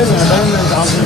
بولے کام سے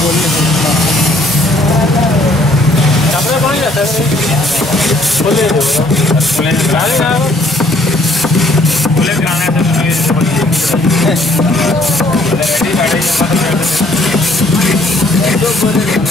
بولے کپڑے پانی ہے کھولے کھولے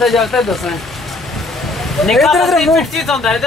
جگتے دس چیز ہوتا ہے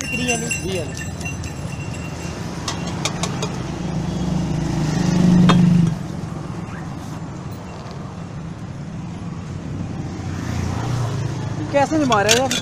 Ele cria, né? Cria, né? کیسے بیمار ہے آپ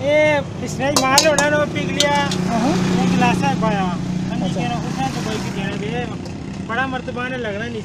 یہ پچھلے بیمار ہونا انہوں نے پگلیا وہ گلاسا پایا اچھا اس نے تو کوئی بھی دینا دے بڑا مرتبہ نے لگنا نہیں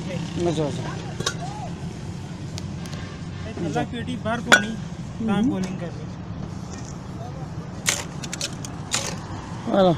ہے نا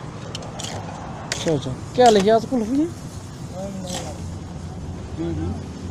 اچھا اچھا کیا لکھے آج کلفی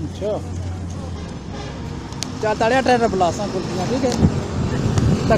اچھا چل تاڑیا ٹریڈر بلاساں کلفیاں ٹھیک ہے